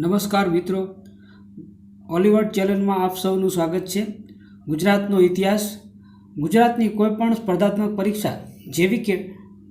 નમસ્કાર મિત્રો. ઓલિવર્ડ ચેનલમાં આપ સૌનું સ્વાગત છે. ગુજરાતનો ઇતિહાસ, ગુજરાતની કોઈપણ સ્પર્ધાત્મક પરીક્ષા જેવી કે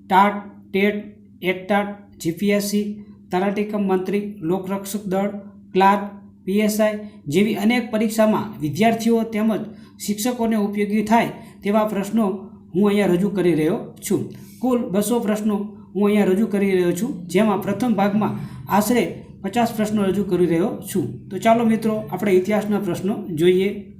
ટાટ, ટેટ એટટાટ જીપીએસસી, તલાટીકમ મંત્રી, લોકરક્ષક દળ, ક્લાર્ક, પીએસઆઈ જેવી અનેક પરીક્ષામાં વિદ્યાર્થીઓ તેમજ શિક્ષકોને ઉપયોગી થાય તેવા પ્રશ્નો હું અહીંયા રજૂ કરી રહ્યો છું. કુલ બસો પ્રશ્નો હું અહીંયા રજૂ કરી રહ્યો છું. જેમાં પ્રથમ ભાગમાં આશરે પચાસ પ્રશ્નો રજૂ કરી રહ્યો છું. તો ચાલો મિત્રો, આપણે ઇતિહાસના પ્રશ્નો જોઈએ.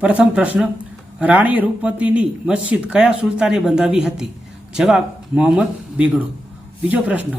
પ્રથમ પ્રશ્ન, રાણી રૂપવતીની મસ્જિદ કયા સુલતાને બંધાવી હતી? જવાબ, મોહમ્મદ બેગડો. બીજો પ્રશ્ન,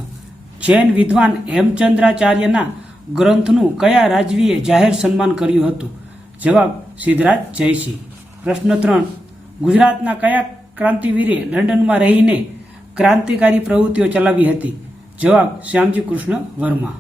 જૈન વિદ્વાન હેમચંદ્રાચાર્યના ગ્રંથનું કયા રાજવીએ જાહેર સન્માન કર્યું હતું? જવાબ, સિદ્ધરાજ જયસિંહ. પ્રશ્ન ત્રણ, ગુજરાતના કયા ક્રાંતિવીરે લંડનમાં રહીને ક્રાંતિકારી પ્રવૃત્તિઓ ચલાવી હતી? જવાબ શ્યામજી કૃષ્ણ વર્મા.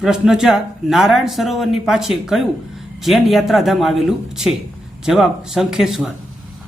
પ્રશ્ન ચાર, નારાયણ સરોવરની પાછે કયું જૈન યાત્રાધામ આવેલું છે? જવાબ શંખેશ્વર.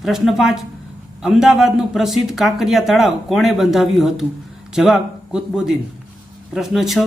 પ્રશ્ન પાંચ, અમદાવાદનું પ્રસિદ્ધ કાંકરિયા તળાવ કોણે બંધાવ્યું હતું? જવાબ કુતબુદ્દીન. પ્રશ્ન છ,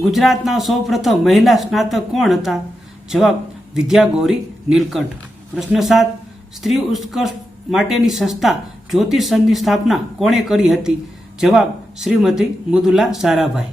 ગુજરાતના સૌપ્રથમ મહિલા સ્નાતક કોણ હતા? જવાબ વિદ્યા ગૌરી નીલકંઠ. પ્રશ્ન સાત, સ્ત્રી ઉત્કર્ષ માટેની સંસ્થા જ્યોતિષ સંઘની સ્થાપના કોણે કરી હતી? જવાબ શ્રીમતી મુદુલા સારાભાઈ.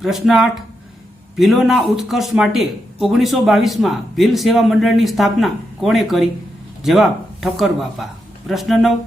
પ્રશ્ન આઠ, ભીલોના ઉત્કર્ષ માટે ઓગણીસો બાવીસમાં ભીલ સેવા મંડળની સ્થાપના કોણે કરી? જવાબ, ઠક્કર બાપા. પ્રશ્ન નવ,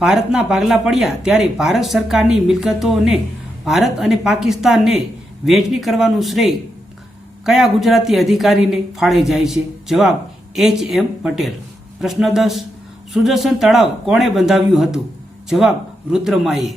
ભારતના ભાગલા પડ્યા ત્યારે ભારત સરકારની મિલકતોને ભારત અને પાકિસ્તાનને વહેંચણી કરવાનું શ્રેય કયા ગુજરાતી અધિકારીને ફાળે જાય છે? જવાબ, એચ એમ પટેલ. પ્રશ્ન દસ, સુદર્શન તળાવ કોણે બંધાવ્યું હતું? જવાબ રુદ્રમાએ.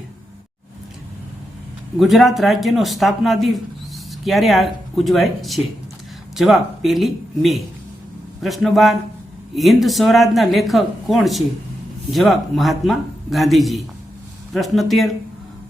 ગુજરાત રાજ્યનો સ્થાપના દિવસ ક્યારે ઉજવાય છે? જવાબ, પહેલી મે. પ્રશ્ન બાર, હિન્દ સ્વરાજના લેખક કોણ છે? જવાબ, મહાત્મા ગાંધીજી. પ્રશ્ન તેર,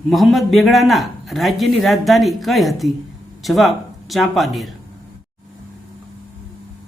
મોહમ્મદ બેગડાના રાજ્યની રાજધાની કઈ હતી? જવાબ, ચાંપાનેર.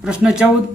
પ્રશ્ન ચૌદ,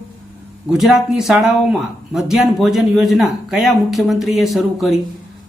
ગુજરાતની શાળાઓમાં મધ્યાહન ભોજન યોજના કયા મુખ્યમંત્રીએ શરૂ કરી?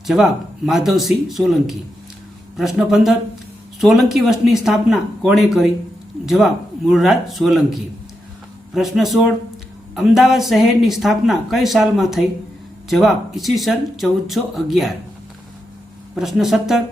જવાબ, માધવસિંહ સોલંકી. પ્રશ્ન પંદર, સોલંકી વંશની સ્થાપના કોણે કરી? જવાબ, મૂળરાજ સોલંકી. પ્રશ્ન સોળ, અમદાવાદ શહેરની સ્થાપના કઈ સાલમાં થઈ? જવાબ ઈસવીસન ચૌદસો અગિયાર. પ્રશ્ન સત્તર,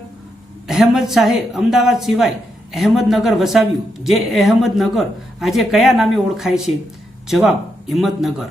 અહેમદ શાહે અમદાવાદ સિવાય અહેમદનગર વસાવ્યું, જે અહેમદનગર આજે કયા નામે ઓળખાય છે? જવાબ, હિંમતનગર.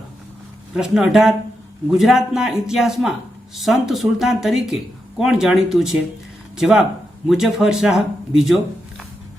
પ્રશ્ન અઢાર, ગુજરાતના ઇતિહાસમાં સંત સુલતાન તરીકે કોણ જાણીતું છે? જવાબ મુજફ્ફર શાહ. બીજો,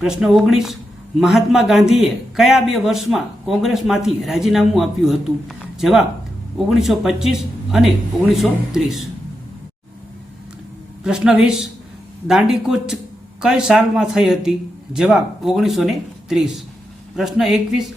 પ્રશ્ન ઓગણીસ, મહાત્મા ગાંધીએ કયા બે વર્ષમાં કોંગ્રેસમાંથી રાજીનામું આપ્યું હતું? જવાબ, ઓગણીસો પચીસ અને ઓગણીસો ત્રીસ. પ્રશ્ન વીસ, દાંડીકૂચ કઈ સાલમાં થઈ હતી? જવાબ, ઓગણીસો ને ત્રીસ. પ્રશ્ન એકવીસ,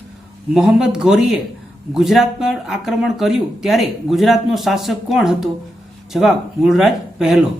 મોહમ્મદ ગોરીએ ગુજરાત પર આક્રમણ કર્યું ત્યારે ગુજરાતનો શાસક કોણ હતો? જવાબ મૂળરાજ પહેલો.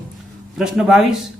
પ્રશ્ન બાવીસ.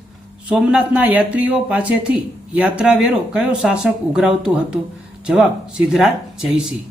સોમનાથના યાત્રીઓ પાસેથી યાત્રાવેરો કયો શાસક ઉઘરાવતો હતો? જવાબ સિદ્ધરાજ જયસિંહ.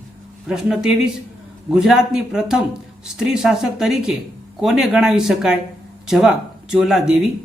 પ્રશ્ન ત્રેવીસ. ગુજરાતની પ્રથમ સ્ત્રી શાસક તરીકે કોને ગણાવી શકાય? જવાબ ચોલા દેવી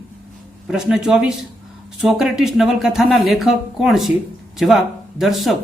પ્રશ્ન ચોવીસ. સોક્રેટિસ નવલકથાના લેખક કોણ છે? જવાબ દર્શક,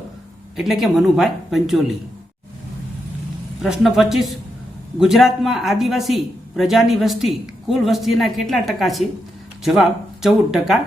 એટલે કે મનુભાઈ પંચોલી. પ્રશ્ન પચીસ. ગુજરાતમાં આદિવાસી પ્રજાની વસ્તી, કુલ વસ્તીના કેટલા ટકા છે? જવાબ, ચૌદ ટકા.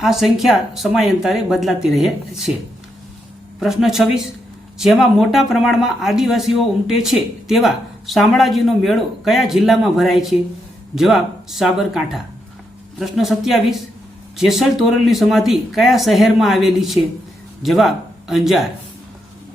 આ સંખ્યા સમયાંતરે બદલાતી રહે છે. પ્રશ્ન છવ્વીસ. જેમાં મોટા પ્રમાણમાં આદિવાસીઓ ઉમટે છે તેવા શામળાજીનો મેળો કયા જિલ્લામાં ભરાય છે? જવાબ, સાબરકાંઠા. પ્રશ્ન સત્યાવીસ. જેસલ તોરલની સમાધિ કયા શહેરમાં આવેલી છે? જવાબ, અંજાર.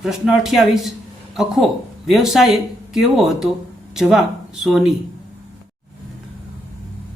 પ્રશ્ન અઠ્યાવીસ. અખો, વ્યવસાય કેવો હતો? જવાબ, સોની.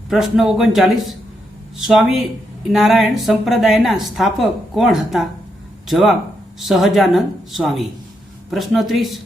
પ્રશ્ન ઓગણચાલીસ. સ્વામી નારાયણ સંપ્રદાયના સ્થાપક કોણ હતા? જવાબ, સહજાનંદ સ્વામી. પ્રશ્ન ત્રીસ,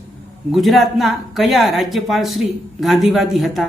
ગુજરાતના કયા રાજ્યપાલ શ્રી ગાંધીવાદી હતા?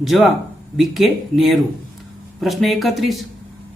જવાબ, બી કે નહેરુ. પ્રશ્ન એકત્રીસ,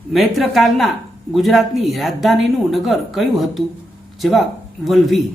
મૈત્રકાલના ગુજરાતની રાજધાનીનું નગર કયું હતું? જવાબ, વલભી.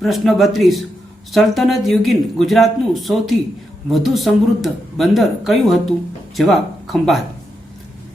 પ્રશ્ન બત્રીસ, સલ્તનત યુગીન ગુજરાતનું સૌથી વધુ સમૃદ્ધ બંદર કયું હતું? જવાબ, ખંભાત.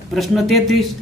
પ્રશ્ન તેત્રીસ,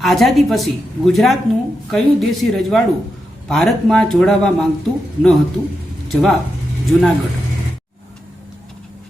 આઝાદી પછી ગુજરાતનું કયું દેશી રજવાડું ભારતમાં જોડાવા માંગતું ન હતું? જવાબ, જુનાગઢ.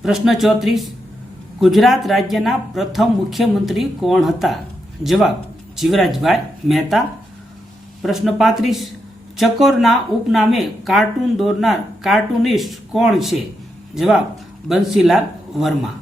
પ્રશ્ન ચોત્રીસ, ગુજરાત રાજ્યના પ્રથમ મુખ્યમંત્રી કોણ હતા? જવાબ, જીવરાજભાઈ મહેતા. પ્રશ્ન પાંત્રીસ, ચકોરના ઉપનામે કાર્ટૂન દોરનાર કાર્ટૂનિસ્ટ કોણ છે? જવાબ બંસીલાલ વર્મા.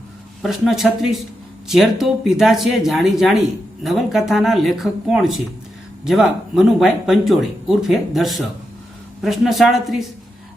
પ્રશ્ન છત્રીસ, ઝેર તો પીધા છે જાણી જાણી નવલકથાના લેખક કોણ છે? જવાબ, મનુભાઈ પંચોળે, ઉર્ફે દર્શક. પ્રશ્ન સાડત્રીસ,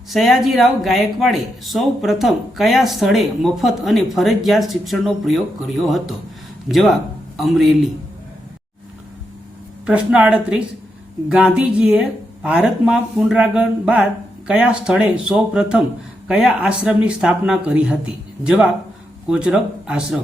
સયાજીરાવ ગાયકવાડે સૌ પ્રથમ કયા સ્થળે મફત અને ફરજિયાત શિક્ષણનો પ્રયોગ કર્યો હતો? જવાબ, અમરેલી. પ્રશ્ન આડત્રીસ, ગાંધીજીએ ભારતમાં પુનરાગમન બાદ કયા સ્થળે સૌ પ્રથમ કયા આશ્રમની સ્થાપના કરી હતી? જવાબ, કોચરબ આશ્રમ.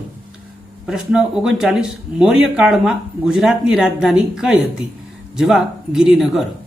પ્રશ્ન ઓગણચાલીસ, મૌર્ય કાળમાં ગુજરાતની રાજધાની કઈ હતી? જવાબ, ગિરિનગર.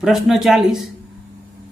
પ્રશ્ન ચાલીસ,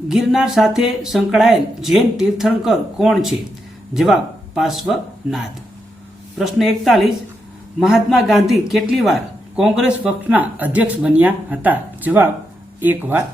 ગિરનાર સાથે સંકળાયેલ જૈન તીર્થંકર કોણ છે? જવાબ, પાર્શ્વનાથ. પ્રશ્ન એકતાલીસ, મહાત્મા ગાંધી કેટલી વાર કોંગ્રેસ પક્ષના અધ્યક્ષ બન્યા હતા? જવાબ, એક વાર.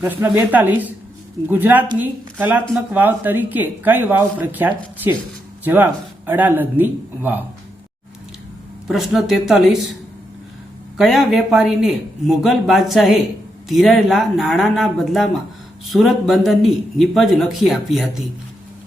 પ્રશ્ન બેતાલીસ ગુજરાતની કલાત્મક વાવ તરીકે કઈ વાવ પ્રખ્યાત છે? જવાબ, અડાલજની વાવ. પ્રશ્ન તેતાલીસ, કયા વેપારીને મુગલ બાદશાહે ધીરાયેલા નાણાંના બદલામાં સુરત બંદરની નિપજ લખી આપી હતી?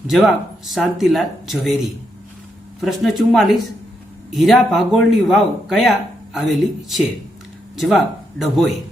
જવાબ, શાંતિલાલ ઝવેરી. પ્રશ્ન ચુમ્માલીસ, હીરા ભાગોળની વાવ કયા આવેલી છે? જવાબ, ડભોઈ.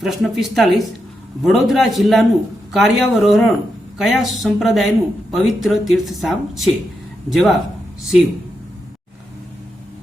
પ્રશ્ન પિસ્તાલીસ, વડોદરા જિલ્લાનું કાર્યાવરોહણ કયા સંપ્રદાયનું પવિત્ર તીર્થસ્થાન છે? જવાબ શિવ.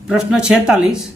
પ્રશ્ન છેતાલીસ.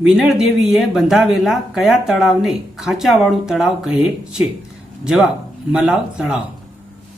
મિનળ દેવીએ બંધાવેલા કયા તળાવને ખાંચાવાળું તળાવ કહે છે? જવાબ મલાવ તળાવ.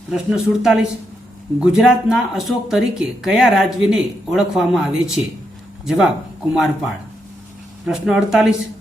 પ્રશ્ન સુડતાલીસ. ગુજરાતના અશોક તરીકે કયા રાજવીને ઓળખવામાં આવે છે? જવાબ કુમારપાળ. પ્રશ્ન અડતાલીસ.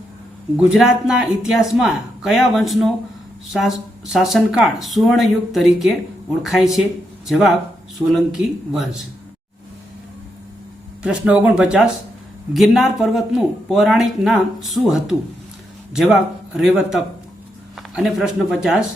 ગુજરાતના ઇતિહાસમાં કયા વંશનો શાસ- શાસનકાળ સુવર્ણયુગ તરીકે ઓળખાય છે. જવાબ, સોલંકી વંશ. પ્રશ્ન ઓગણપચાસ, ગિરનાર પર્વતનું પૌરાણિક નામ શું હતું? જવાબ, રેવતપ. અને પ્રશ્ન પચાસ,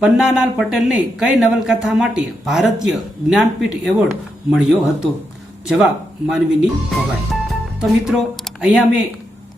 પન્નાલાલ પટેલને કઈ નવલકથા માટે ભારતીય જ્ઞાનપીઠ એવોર્ડ મળ્યો હતો? જવાબ, માનવીની ભવાઈ તો મિત્રો, અહીંયા મેં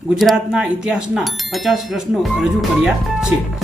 ગુજરાતના ઇતિહાસના પચાસ પ્રશ્નો રજૂ કર્યા છે.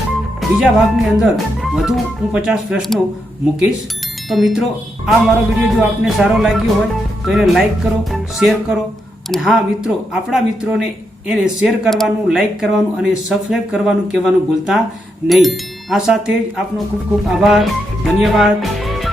બીજા ભાગની અંદર વધુ હું પચાસ પ્રશ્નો મૂકીશ. તો મિત્રો, આ મારો વીડિયો જો આપને સારો લાગ્યો હોય, તો એને લાઈક કરો શેર કરો. અને હા, મિત્રો, આપણા મિત્રોને એને શેર કરવાનું લાઈક કરવાનું અને સબસ્ક્રાઈબ કરવાનું કહેવાનું ભૂલતા નહીં. આ સાથે જ આપનો ખૂબ ખૂબ આભાર, ધન્યવાદ.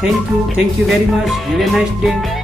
Thank you thank you very much have a nice day